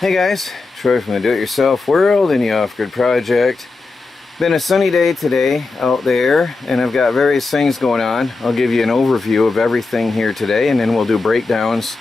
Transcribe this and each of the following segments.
Hey guys, Troy from the Do-It-Yourself World and the Off-Grid Project. Been a sunny day today out there and I've got various things going on. I'll give you an overview of everything here today and then we'll do breakdowns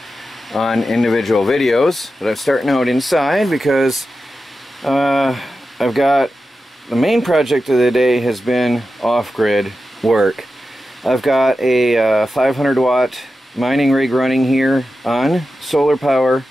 on individual videos. But I'm starting out inside because uh, I've got the main project of the day has been off-grid work. I've got a uh, 500 watt mining rig running here on solar power.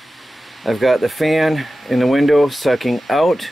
I've got the fan in the window sucking out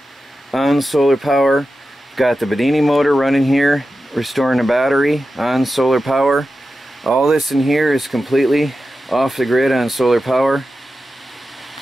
on solar power. Got the Bedini motor running here, restoring the battery on solar power. All this in here is completely off the grid on solar power.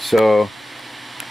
So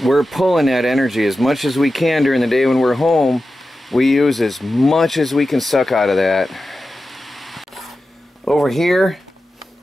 we're pulling that energy as much as we can during the day when we're home. We use as much as we can suck out of that. Over here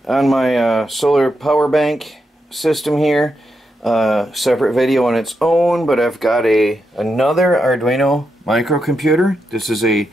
on my uh, solar power bank system here, separate video on its own, but I've got a another Arduino microcomputer. This is a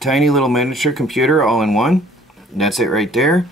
tiny little miniature computer all in one. That's it right there.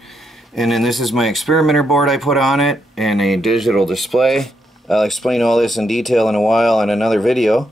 And then this is my experimenter board I put on it and a digital display. I'll explain all this in detail in a while in another video.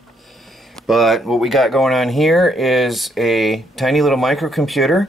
But what we got going on here is a tiny little microcomputer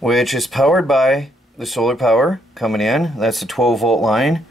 which is powered by the solar power coming in. That's a 12 volt line.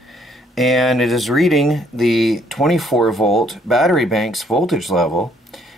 And it is reading the 24 volt battery bank's voltage level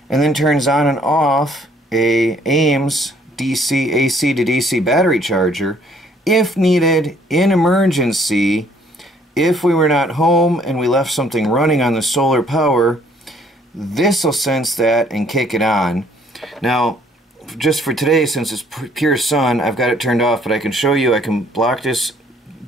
and then turns on and off a AIMS DC AC to DC battery charger if needed in emergency. If we were not home and we left something running on the solar power this will sense that and kick it on. Now just for today, since it's pure sun, I've got it turned off, but I can show you, I can block this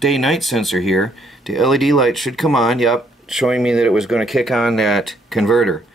day-night sensor here. The LED light should come on, yep, showing me that it was going to kick on that converter.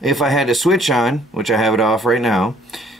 If I had to switch on, which I have it off right now,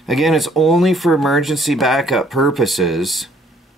again, it's only for emergency backup purposes.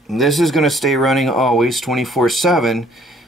This is going to stay running always 24-7,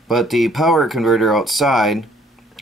but the power converter outside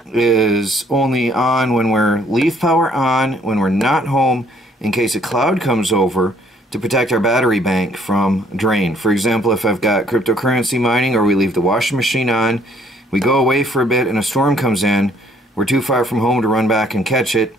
is only on when we're leaf power on, when we're not home, in case a cloud comes over to protect our battery bank from drain. For example, if I've got cryptocurrency mining or we leave the washing machine on, we go away for a bit and a storm comes in, we're too far from home to run back and catch it,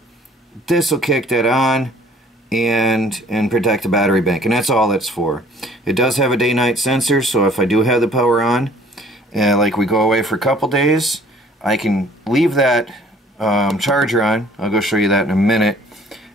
this will kick that on and and protect the battery bank and that's all it's for. It does have a day-night sensor so if I do have the power on and like we go away for a couple days I can leave that um, charger on. I'll go show you that in a minute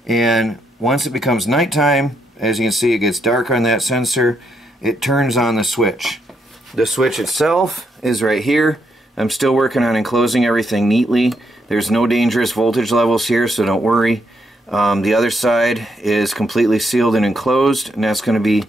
and once it becomes nighttime, as you can see it gets dark on that sensor, it turns on the switch. The switch itself is right here. I'm still working on enclosing everything neatly. There's no dangerous voltage levels here, so don't worry. Um, the other side is completely sealed and enclosed, and that's going to be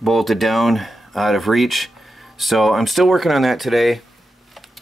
bolted down out of reach. So I'm still working on that today,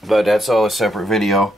but that's all a separate video.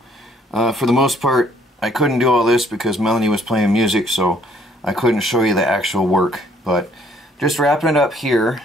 Uh, for the most part, I couldn't do all this because Melanie was playing music, so I couldn't show you the actual work, but just wrapping it up here.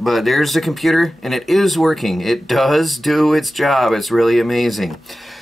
But there's the computer, and it is working. It does do its job. It's really amazing.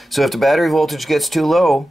So if the battery voltage gets too low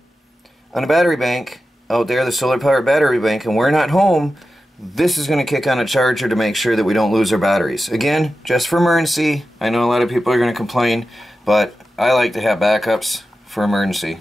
on a battery bank, out there, the solar powered battery bank, and we're not home, this is going to kick on a charger to make sure that we don't lose our batteries. Again, just for emergency. I know a lot of people are going to complain, but I like to have backups for emergency.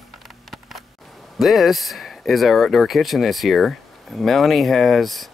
This is our outdoor kitchen this year. Melanie has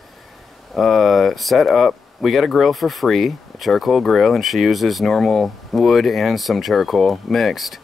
uh, set up, we got a grill for free, a charcoal grill, and she uses normal wood and some charcoal mixed.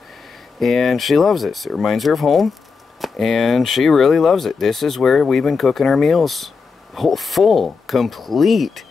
And she loves this. It reminds her of home, and she really loves it. This is where we've been cooking our meals. Full, complete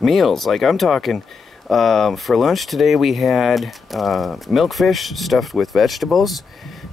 meals. Like I'm talking, um, for lunch today we had uh, milkfish stuffed with vegetables.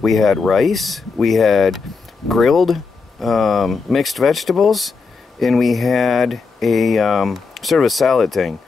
We had rice. We had grilled um, mixed vegetables, and we had a um, sort of a salad thing.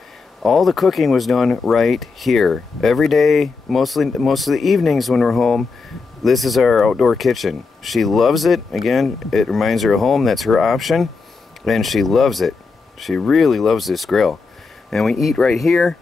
All the cooking was done right here. Every day, mostly most of the evenings when we're home, this is our outdoor kitchen. She loves it. Again, it reminds her of home. That's her option, and she loves it. She really loves this grill. And we eat right here.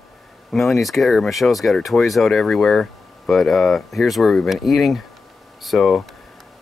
Melanie's got her, Michelle's got her toys out everywhere. But uh, here's where we've been eating. So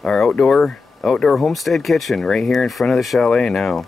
our outdoor outdoor homestead kitchen right here in front of the chalet now.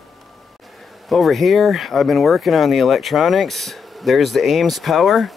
Over here, I've been working on the electronics. There's the AIMS power.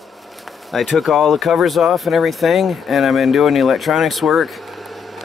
I took all the covers off and everything, and I've been doing the electronics work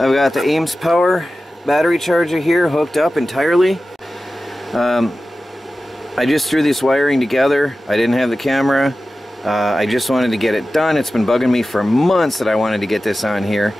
I've got the AIMS Power battery charger here hooked up entirely. Um, I just threw this wiring together. I didn't have the camera. Uh, I just wanted to get it done. It's been bugging me for months that I wanted to get this on here.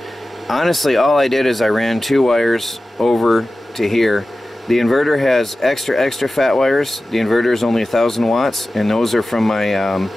Honestly, all I did is I ran two wires over to here. The inverter has extra, extra fat wires. The inverter is only 1,000 watts, and those are from my um,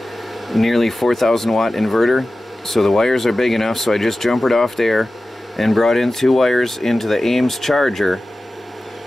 nearly 4,000 watt inverter. So the wires are big enough, so I just jumpered off there and brought in two wires into the AIMS charger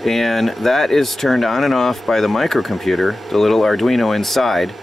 and that is turned on and off by the microcomputer, the little Arduino inside.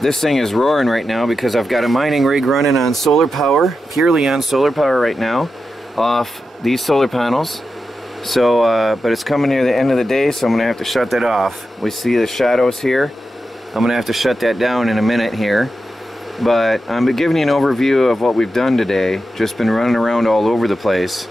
This thing is roaring right now because I've got a mining rig running on solar power, purely on solar power right now, off these solar panels. So, uh, but it's coming near the end of the day, so I'm gonna have to shut that off. We see the shadows here. I'm gonna have to shut that down in a minute here. But I'm giving you an overview of what we've done today. Just been running around all over the place.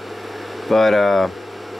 But, uh,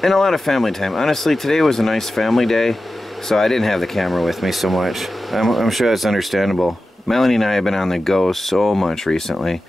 and a lot of family time. Honestly, today was a nice family day, so I didn't have the camera with me so much. I'm, I'm sure that's understandable. Melanie and I have been on the go so much recently,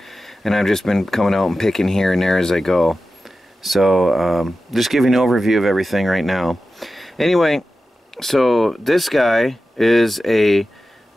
and I've just been coming out and picking here and there as I go. So, um, just giving an overview of everything right now. Anyway, so this guy is a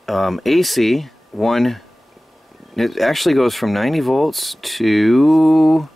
um, AC one. It actually goes from 90 volts to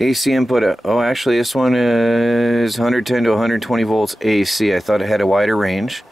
AC input, uh, oh actually this one is 110 to 120 volts AC. I thought it had a wider range.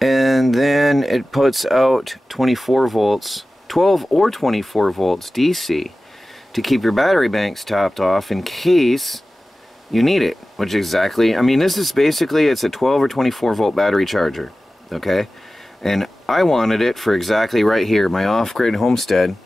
And then it puts out 24 volts, 12 or 24 volts DC to keep your battery banks topped off in case you need it. Which exactly, I mean this is basically, it's a 12 or 24 volt battery charger. Okay? And I wanted it for exactly right here, my off-grid homestead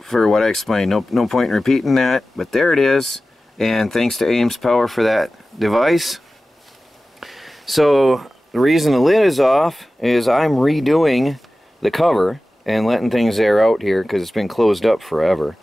for what I explained. No, no point in repeating that, but there it is. And thanks to AIMS Power for that device. So the reason the lid is off is I'm redoing the cover and letting things air out here because it's been closed up forever.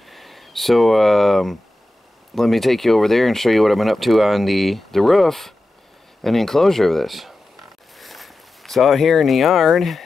So um, let me take you over there and show you what I've been up to on the, the roof and the enclosure of this. So out here in the yard,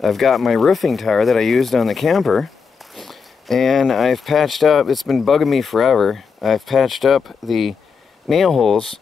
I've got my roofing tire that I used on the camper and I've patched up, it's been bugging me forever, I've patched up the nail holes.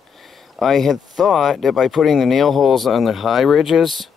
I had thought that by putting the nail holes on the high ridges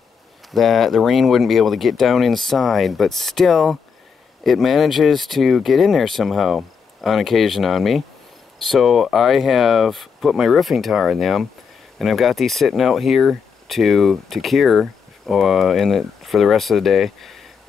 that the rain wouldn't be able to get down inside, but still it manages to get in there somehow on occasion on me. So I have put my roofing tar in them and I've got these sitting out here to to cure uh, in the, for the rest of the day.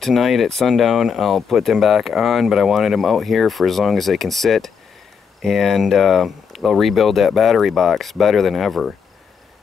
Tonight at sundown I'll put them back on but I wanted them out here for as long as they can sit and uh, I'll rebuild that battery box better than ever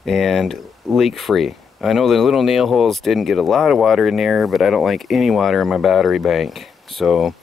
and leak free. I know the little nail holes didn't get a lot of water in there but I don't like any water in my battery bank so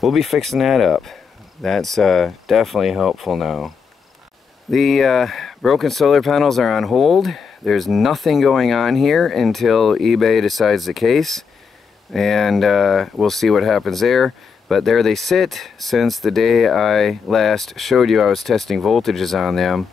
we'll be fixing that up. That's uh, definitely helpful now. The uh, broken solar panels are on hold. There's nothing going on here until eBay decides the case. And uh, we'll see what happens there. But there they sit since the day I last showed you I was testing voltages on them.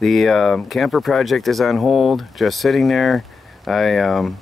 The um, camper project is on hold just sitting there. I um,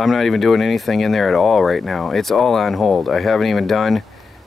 I'm not even doing anything in there at all right now. It's all on hold. I haven't even done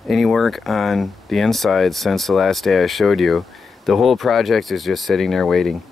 any work on the inside since the last day I showed you. The whole project is just sitting there waiting.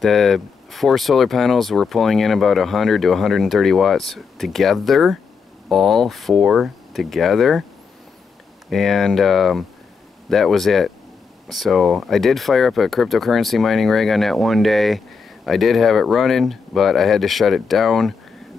The four solar panels were pulling in about 100 to 130 watts together all four together. And um, that was it. So I did fire up a cryptocurrency mining rig on that one day. I did have it running but I had to shut it down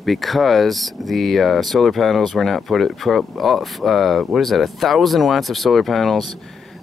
because the uh, solar panels were not put, put off uh, what is that a thousand watts of solar panels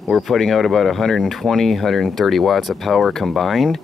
were putting out about 120 130 watts of power combined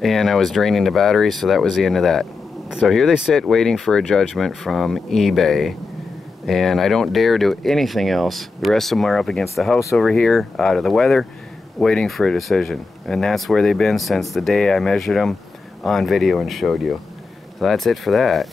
and I was draining the battery so that was the end of that so here they sit waiting for a judgment from eBay. And I don't dare do anything else. The rest of them are up against the house over here, out of the weather, waiting for a decision. And that's where they've been since the day I measured them on video and showed you. So that's it for that.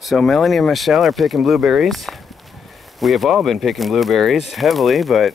So Melanie and Michelle are picking blueberries. We have all been picking blueberries heavily, but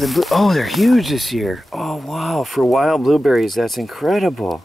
The oh, they're huge this year. Oh, wow. For wild blueberries, that's incredible.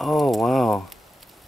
Oh, wow.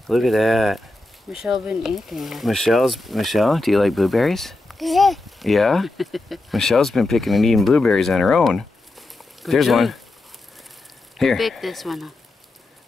Look at that. Michelle's been eating it. Michelle's Michelle, do you like blueberries? Yeah. Yeah? Michelle's been picking and eating blueberries on her own. Good There's job. one. Here, Pick this one up.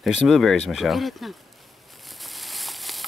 there's some blueberries, Get Michelle. it now.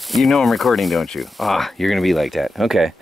You know I'm recording, don't you? Ah, you're gonna be like that. Okay.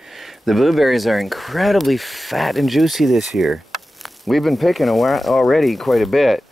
The blueberries are incredibly fat and juicy this year. We've been picking already quite a bit,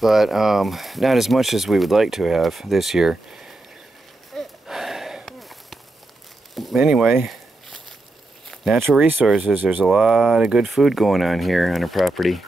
but um, not as much as we would like to have this year. Anyway, natural resources. There's a lot of good food going on here on our property.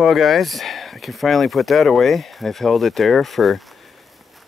Well, guys, I can finally put that away. I've held it there for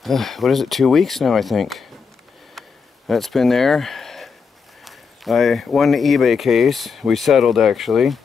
uh, what is it, two weeks now, I think. That's been there. I won the eBay case. We settled actually.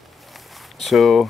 So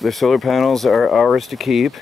the solar panels are ours to keep.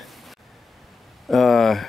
Uh,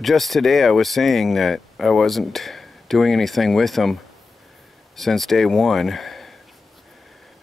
just today I was saying that I wasn't doing anything with them since day one.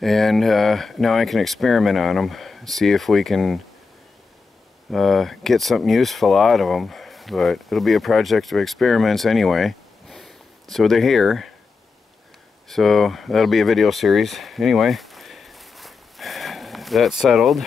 And uh, now I can experiment on them, see if we can uh, get something useful out of them but it'll be a project of experiments anyway. So they're here. So that'll be a video series. Anyway, that's settled.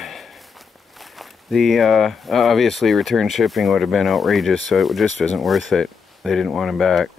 The uh, obviously return shipping would have been outrageous, so it just isn't worth it. They didn't want them back.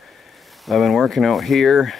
I've been working out here.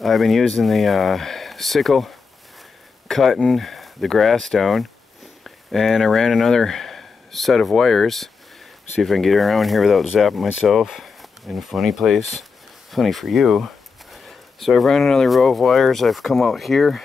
I've been using the uh, sickle, cutting the grass down, and I ran another set of wires See if I can get around here without zapping myself in a funny place. Funny for you. So I've run another row of wires. I've come out here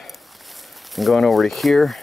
and gone over to here.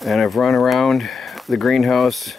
And I've run around the greenhouse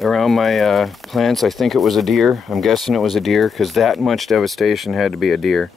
around my uh, plants. I think it was a deer. I'm guessing it was a deer because that much devastation had to be a deer.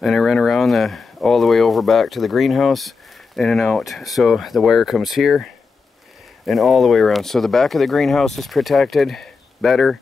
And I ran around the all the way over back to the greenhouse in and out. So the wire comes here and all the way around. So the back of the greenhouse is protected better.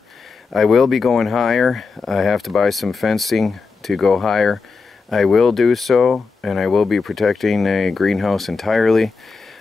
I will be going higher. I have to buy some fencing to go higher. I will do so and I will be protecting the greenhouse entirely.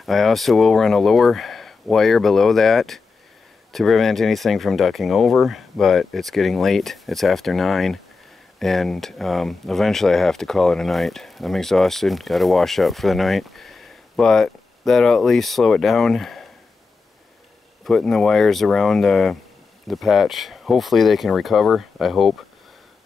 I also will run a lower wire below that to prevent anything from ducking over but it's getting late. It's after 9 and um, eventually I have to call it a night. I'm exhausted, got to wash up for the night but that'll at least slow it down putting the wires around the, the patch. Hopefully they can recover. I hope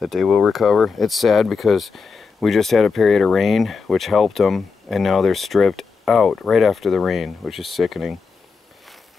that they will recover. It's sad because we just had a period of rain which helped them and now they're stripped out right after the rain which is sickening.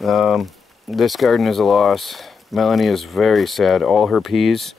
Um, this garden is a loss. Melanie is very sad. All her peas,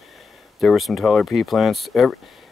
there were some taller pea plants.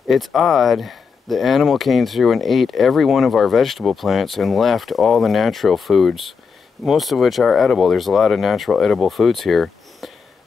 It's odd the animal came through and ate every one of our vegetable plants and left all the natural foods most of which are edible. There's a lot of natural edible foods here.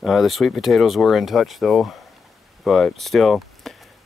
Uh, the sweet potatoes were in touch though, but still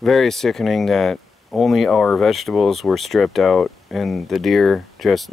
very sickening that only our vegetables were stripped out and the deer just,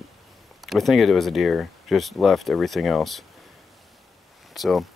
I think it was a deer, just left everything else. So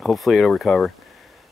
hopefully it'll recover.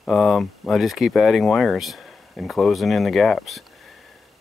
Um, I just keep adding wires and closing in the gaps.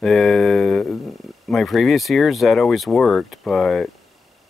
My previous years that always worked, but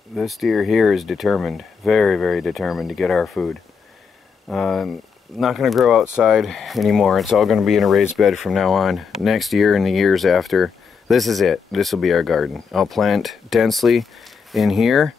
this deer here is determined, very, very determined to get our food. Um, not going to grow outside anymore. It's all going to be in a raised bed from now on. Next year and the years after, this is it. This will be our garden. I'll plant densely in here,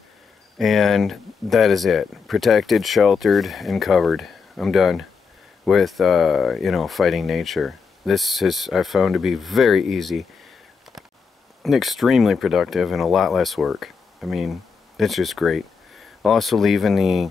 and that is it. Protected, sheltered, and covered. I'm done with, uh, you know, fighting nature. This is, I found to be very easy and extremely productive and a lot less work. I mean, it's just great. Also leaving the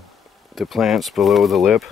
the plants below the lip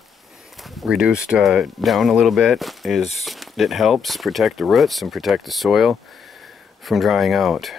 reduced uh, down a little bit is it helps protect the roots and protect the soil from drying out.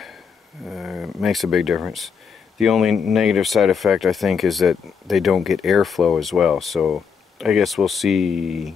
Uh, makes a big difference. The only negative side effect I think is that they don't get airflow as well. So I guess we'll see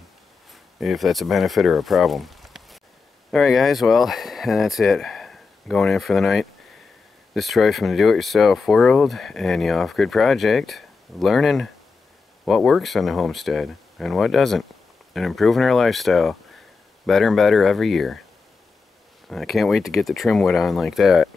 if that's a benefit or a problem. Alright guys, well, that's it. Going in for the night. This is Troy from the Do-It-Yourself World and the Off-Grid Project. Learning what works on the homestead and what doesn't. And improving our lifestyle better and better every year. I can't wait to get the trim wood on like that.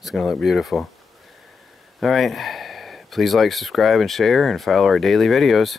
It's going to look beautiful. Alright, please like, subscribe, and share, and follow our daily videos.